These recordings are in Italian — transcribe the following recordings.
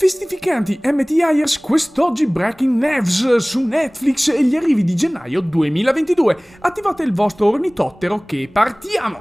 Festificanti MT quest'oggi Breaking News su Netflix e gli arrivi di gennaio 2022. Attivate il vostro ornitottero che partiamo!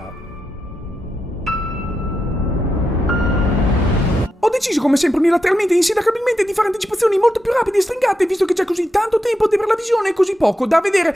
Ho deciso come sempre unilateralmente e insindacabilmente di fare anticipazioni molto più rapide e stringate visto che c'è così tanto tempo per la visione e così poco da vedere.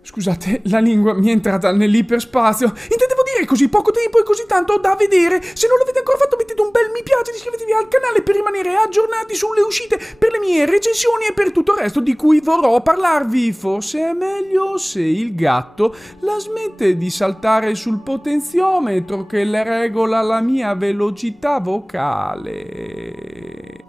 Scusate, la lingua mi è entrata nell'iperspazio. Intendevo dire così poco tempo e così tanto da vedere. Se non l'avete ancora fatto mettete un bel mi piace ed iscrivetevi al canale per rimanere aggiornati sulle uscite, per le mie recensioni e per tutto il resto di cui vorrò parlarvi. Forse è meglio se il gatto la smette di saltare sul potenziometro che le regola la mia velocità vocale.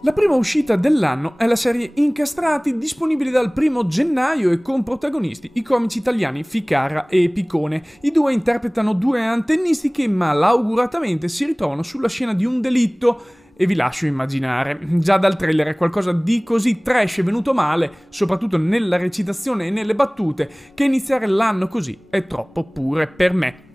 La prima uscita dell'anno è la serie Incastrati, disponibile dal primo gennaio e con protagonisti i comici italiani Ficara e Picone. I due interpretano due antennisti che malauguratamente si ritrovano sulla scena di un delitto e vi lascio immaginare. Già dal trailer è qualcosa di così trash e venuto male, soprattutto nella recitazione e nelle battute, che iniziare l'anno così è troppo pure per me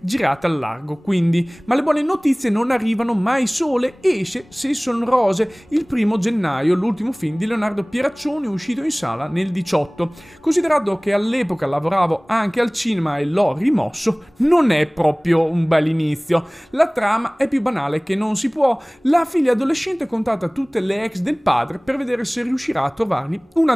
girata al largo, quindi. Ma le buone notizie non arrivano mai sole. Esce Se son rose il primo gennaio, l'ultimo film di Leonardo Pieraccioni uscito in sala nel 18. Considerato che all'epoca lavoravo anche al cinema e l'ho rimosso, non è proprio un bel inizio. La trama è più banale che non si può. La figlia adolescente contatta tutte le ex del padre per vedere se riuscirà a trovargli una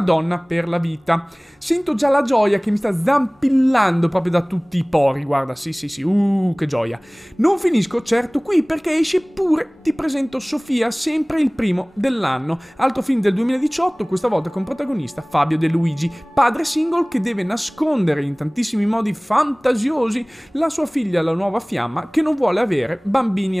donna per la vita. Sento già la gioia che mi sta zampillando proprio da tutti i pori. Guarda, sì, sì, sì. Uh, che gioia. Non finisco certo qui perché esce pure Ti presento Sofia, sempre il primo dell'anno. Altro film del 2018, questa volta con protagonista Fabio De Luigi, padre single che deve nascondere in tantissimi modi fantasiosi la sua figlia, la nuova fiamma, che non vuole avere bambini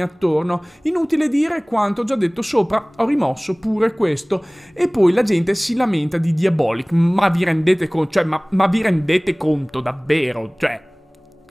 attorno. Inutile dire quanto già detto sopra, ho rimosso pure questo. E poi la gente si lamenta di Diabolic, ma vi rendete conto, cioè, ma, ma vi rendete conto davvero, cioè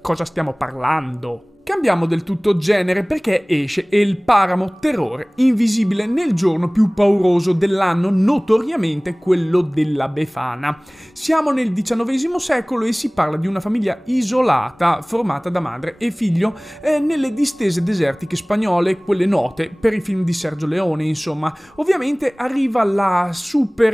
cosa stiamo parlando? Cambiamo del tutto genere perché esce El Paramo Terrore, invisibile nel giorno più pauroso dell'anno, notoriamente quello della Befana. Siamo nel XIX secolo e si parla di una famiglia isolata formata da madre e figlio eh, nelle distese desertiche spagnole, quelle note per i film di Sergio Leone, insomma. Ovviamente arriva la super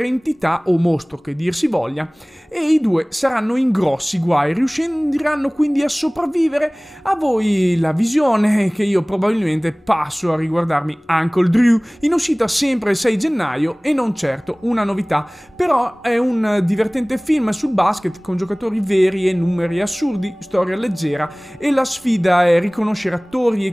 entità o mostro che dir si voglia e i due saranno in grossi guai, riusciranno quindi a sopravvivere a voi la visione che io probabilmente passo a riguardarmi Uncle Drew, in uscita sempre il 6 gennaio e non certo una novità, però è un divertente film sul basket con giocatori veri e numeri assurdi, storia leggera e la sfida è riconoscere attori e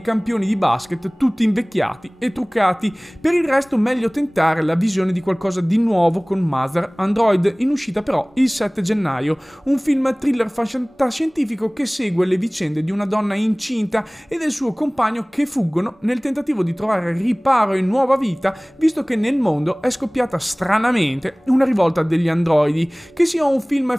campioni di basket tutti invecchiati e truccati. Per il resto meglio tentare la visione di qualcosa di nuovo con Mother Android, in uscita però il 7 gennaio, un film thriller fantascientifico che segue le vicende di una donna incinta incinta e del suo compagno che fuggono nel tentativo di trovare riparo e nuova vita, visto che nel mondo è scoppiata stranamente una rivolta degli androidi. Che sia un film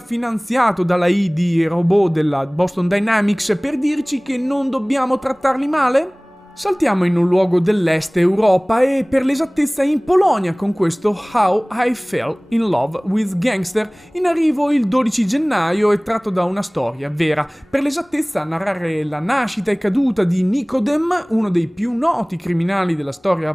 finanziato dalla I di robot della Boston Dynamics per dirci che non dobbiamo trattarli male? Saltiamo in un luogo dell'est Europa e per l'esattezza in Polonia con questo How I Fell in Love with Gangster in arrivo il 12 gennaio e tratto da una storia vera. Per l'esattezza narrare la nascita e caduta di Nikodem, uno dei più noti criminali della storia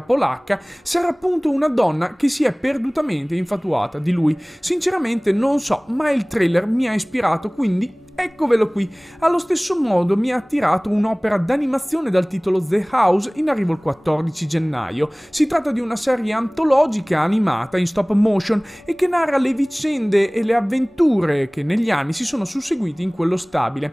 polacca, sarà appunto una donna che si è perdutamente infatuata di lui. Sinceramente non so, ma il trailer mi ha ispirato, quindi Eccovelo qui. Allo stesso modo mi ha attirato un'opera d'animazione dal titolo The House in arrivo il 14 gennaio. Si tratta di una serie antologica animata in stop motion e che narra le vicende e le avventure che negli anni si sono susseguiti in quello stabile.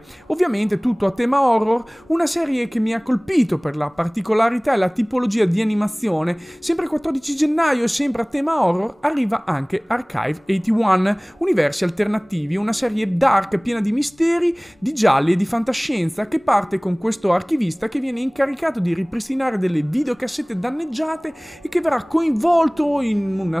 Ovviamente tutto a tema horror, una serie che mi ha colpito per la particolarità e la tipologia di animazione. Sempre il 14 gennaio e sempre a tema horror arriva anche Archive 81, universi alternativi, una serie dark piena di misteri misteri, di gialli e di fantascienza che parte con questo archivista che viene incaricato di ripristinare delle videocassette danneggiate e che verrà coinvolto in una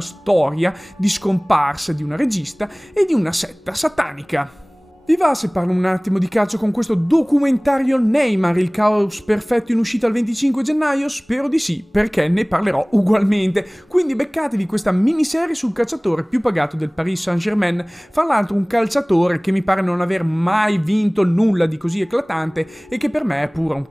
storia di scomparsa di una regista e di una setta satanica. Vi va se parlo un attimo di calcio con questo documentario Neymar, il caos perfetto in uscita il 25 gennaio? Spero di sì, perché ne parlerò ugualmente. Quindi beccatevi questa miniserie sul calciatore più pagato del Paris Saint-Germain, fra l'altro un calciatore che mi pare non aver mai vinto nulla di così eclatante e che per me è pure un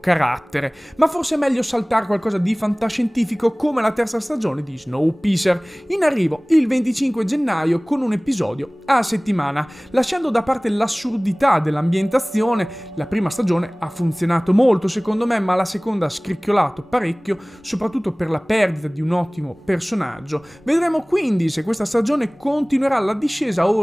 carattere. Ma forse è meglio saltare qualcosa di fantascientifico come la terza stagione di Snowpiercer, in arrivo il 25 gennaio con un episodio a settimana, lasciando da parte l'assoluto l'assurdità dell'ambientazione. La prima stagione ha funzionato molto secondo me, ma la seconda ha scricchiolato parecchio, soprattutto per la perdita di un ottimo personaggio. Vedremo quindi se questa stagione continuerà la discesa o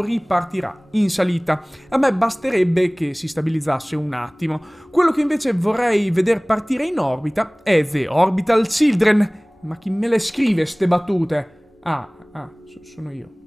ripartirà in salita. A me basterebbe che si stabilizzasse un attimo. Quello che invece vorrei vedere partire in orbita è The Orbital Children. Ma chi me le scrive ste battute? Ah, ah, sono io.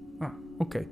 Ok.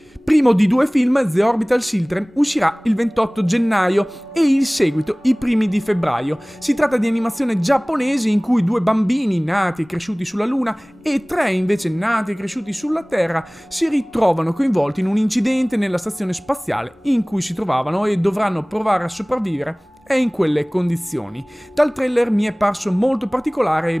Primo di due film, The Orbital Children, uscirà il 28 gennaio e il seguito i primi di febbraio. Si tratta di animazione giapponese in cui due bambini nati e cresciuti sulla Luna e tre invece nati e cresciuti sulla Terra si ritrovano coinvolti in un incidente nella stazione spaziale in cui si trovavano e dovranno provare a sopravvivere è in quelle condizioni. Dal trailer mi è parso molto particolare e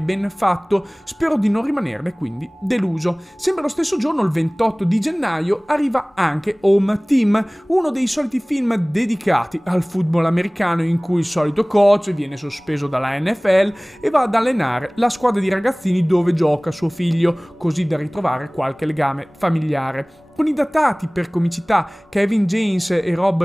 ben fatto, spero di non rimanerne quindi deluso. Sembra lo stesso giorno, il 28 di gennaio, arriva anche Home Team, uno dei soliti film dedicati al football americano in cui il solito coach viene sospeso dalla NFL e va ad allenare la squadra di ragazzini dove gioca suo figlio, così da ritrovare qualche legame familiare. Con i datati per comicità. Kevin James e Rob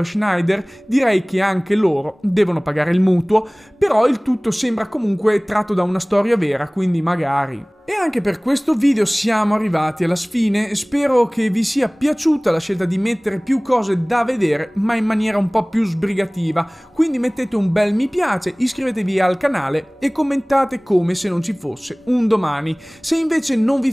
Schneider direi che anche loro devono pagare il mutuo, però il tutto sembra comunque tratto da una storia vera, quindi magari e anche per questo video siamo arrivati alla fine, spero che vi sia piaciuta la scelta di mettere più cose da vedere ma in maniera un po' più sbrigativa, quindi mettete un bel mi piace, iscrivetevi al canale e commentate come se non ci fosse un domani. Se invece non vi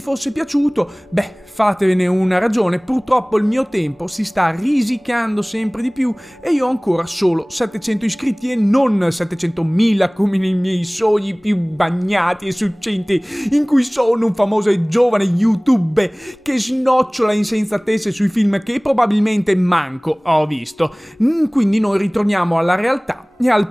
fosse piaciuto, beh, fatevene una ragione, purtroppo il mio tempo si sta risicando sempre di più e io ho ancora solo 700 iscritti e non 700.000 come nei miei sogni più bagnati e succenti in cui sono un famoso e giovane YouTube che snocciola insensatezze sui film che probabilmente manco ho visto. Mm, quindi noi ritorniamo alla realtà e al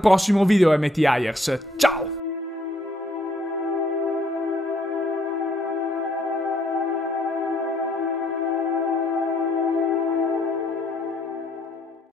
prossimo video MT Ayers. Ciao!